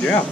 Yeah.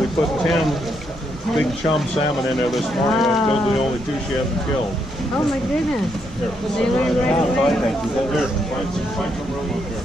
We put 10 big chum salmon in there this morning. and Those are the only two she hasn't killed. Oh my goodness. Here. They went right away. Here, find some, find some room up here.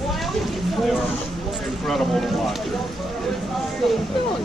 They are incredible to watch.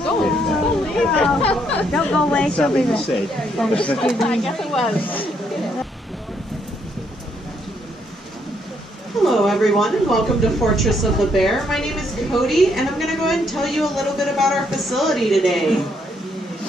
Oh, don't go away. She'll be there. say. Oh, excuse me. Yes, it was. Hello everyone and welcome to Fortress of the Bear. My name is Cody and I'm going to go ahead and tell you a little bit about our facility today.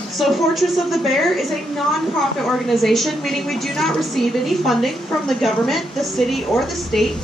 So Fortress of the Bear is a non-profit organization, meaning we do not receive any funding from the government, the city, or the state.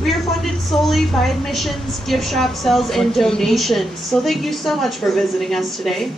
We are funded solely by admissions, gift shop sales, and donations. So thank you so much for visiting us today.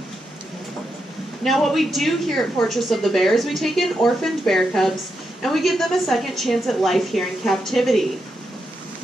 Now what we do here at Fortress of the Bear is we take in orphaned bear cubs and we give them a second chance at life here in captivity.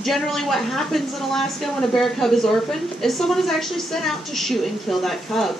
Generally, what happens in Alaska when a bear cub is orphaned is someone is actually sent out to shoot and kill that cub.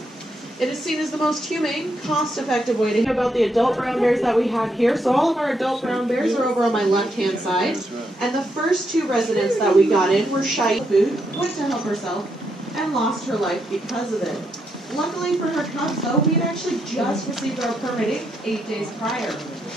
It is seen as the most humane, cost-effective way to hear about the adult brown bears that we have here. So all of our adult brown bears are over on my left-hand side. And the first two residents that we got in were shy food, went to help herself, and lost her life because of it. Luckily for her cubs, though, we had actually just received our permitting eight days prior.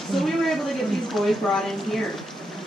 So we were able to get these boys brought in here.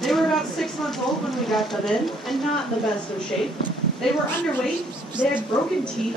They were about six months old when we got them in, and not in the best of shape. They were underweight, they had broken teeth,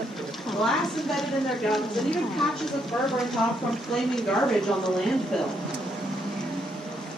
glass embedded in their gums, and even patches of fur burnt off from flaming garbage on the landfill.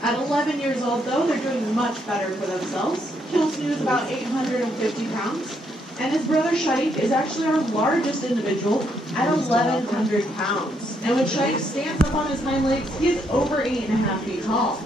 At 11 years old, though, they're doing much better for themselves. Killisnoo is about 850 pounds, and his brother Shaik is actually our largest individual at 1,100 pounds. And when Shaik stands up on his hind legs, he is over eight and a half feet tall.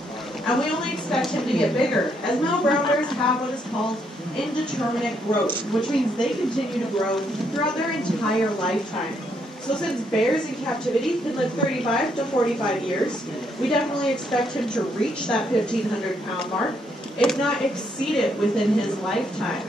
And we only expect him to get bigger, as male brown bears have what is called indeterminate growth, which means they continue to grow throughout their entire lifetime. So since bears in captivity can live 35 to 45 years, we definitely expect him to reach that 1,500 pound mark, if not exceed it within his lifetime.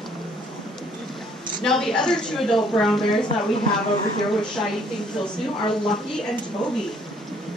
Now the other two adult brown bears that we have over here with Shaik and Killisnoo are Lucky and Toby.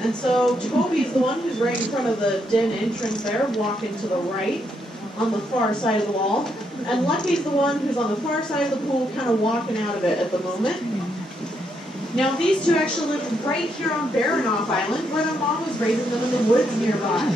And so Toby's the one who's right in front of the den entrance there, walking to the right on the far side of the wall. And Lucky's the one who's on the far side of the pool, kind of walking out of it at the moment. Now these two actually live right here on Baranof Island, where their mom was raising them in the woods nearby.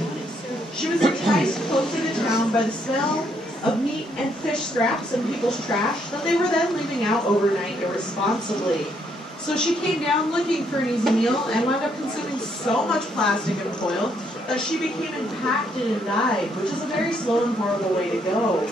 She was enticed closer to town by the smell of meat and fish scraps and people's trash that they were then leaving out overnight irresponsibly. So she came down looking for an easy meal and wound up consuming so much plastic and foil that she became impacted and died, which is a very slow and horrible way to go.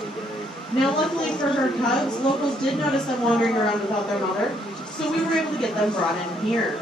Now, luckily for her cubs, locals did notice them wandering around without their mother, so we were able to get them brought in here.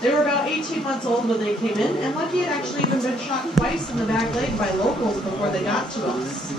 They were about 18 months old when they came in, and Lucky had actually even been shot twice in the back leg by locals before they got to us.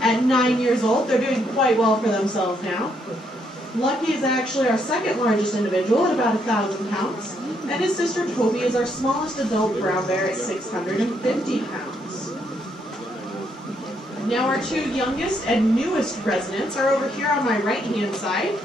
At nine years old, they're doing quite well for themselves now. Lucky is actually our second largest individual at about a thousand pounds, and his sister Toby is our smallest adult brown bear at 650 pounds. Now our two youngest and newest residents are over here on my right hand side.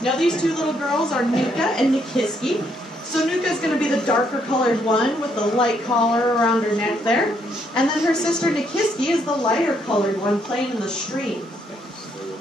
Now these two little girls are Nuka and Nikiski. So Nuka is going to be the darker colored one with the light collar around her neck there. And then her sister Nikiski is the lighter colored one playing in the stream.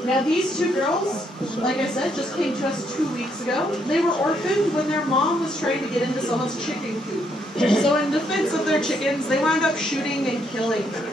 Now these two girls, like I said, just came to us two weeks ago. They were orphaned when their mom was trying to get into someone's chicken coop. So in defense of their chickens, they wound up shooting and killing them.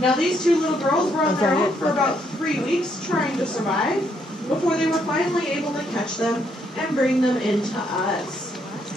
Now these two little girls were on their own for about three weeks trying to survive before they were finally able to catch them and bring them into us.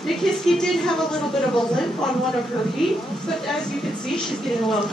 Nikiski did have a little bit of a limp on one of her feet, but as you can see, she's getting well,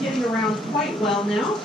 getting around quite well now.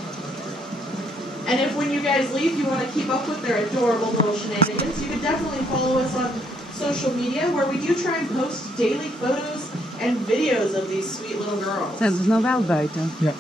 And if when you guys leave you want to keep up with their adorable little shenanigans, you can definitely follow us on social media where we do try and post daily photos and videos of these sweet little girls. Zijn ze nou wel buiten? Ja.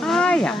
Ah ja.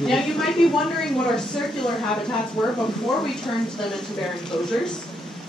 Now you might be wondering what our circular habitats were before we turned them into bear enclosures.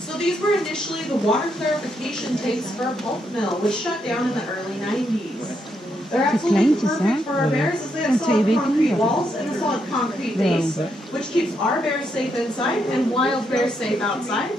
So these were initially the water clarification tanks for a pulp mill, which shut down in the early 90s. They're absolutely perfect for our bears as they have solid concrete walls and a solid concrete base, which keeps our bears safe inside and wild bears safe outside.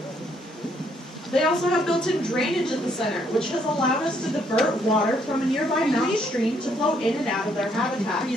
They also have built-in drainage at the center, which has allowed us to divert water from a nearby mountain stream to flow in and out of their habitats.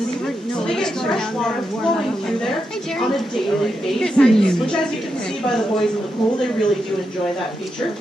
So they get fresh water flowing through there on a daily basis, which as you can see by by the boys in the pool. They really do enjoy that feature.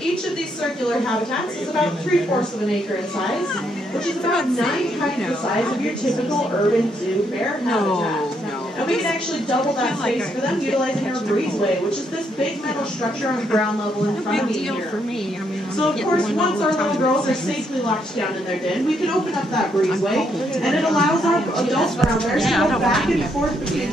Each of these circular habitats is about three fourths of an acre in size, which is about nine times the size of your typical urban zoo bear habitat. And we can actually double that space for them utilizing our breezeway, which is this big metal structure on ground level in front of me here. for me. I mean, So of course, once our little girls are safely locked down in their den, we can open up that breezeway, and it allows our adult brown bears to go back and forth between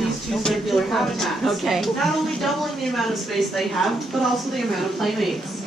these two circular habitats. Okay. Not only doubling the amount of space they have, but also the amount of playmates.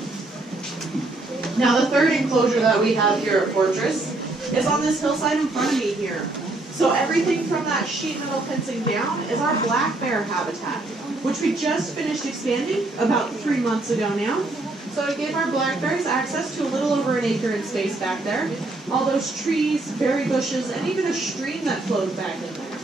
Now, the third enclosure that we have here at Fortress is on this hillside in front of me here. So everything from that sheet metal fencing down is our black bear habitat, which we just finished expanding about three months ago now. So it gave our black bears access to a little over an acre in space back there. All those trees, berry bushes, and even a stream that flows back in there.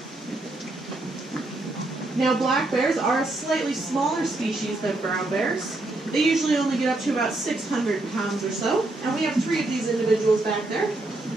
Now, black bears are a slightly smaller species than brown bears. They usually only get up to about 600 pounds or so, and we have three of these individuals back there.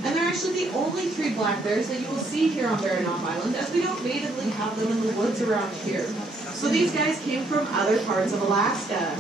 And they're actually the only three black bears that you will see here on Baranof Island, as we don't natively have them in the woods around here. So these guys came from other parts of Alaska.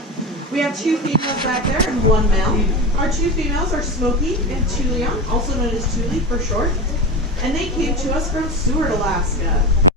We have two females back there and one male. Our two females are Smokey and Tulion, also known as Tuli for short, and they came to us from Seward, Alaska.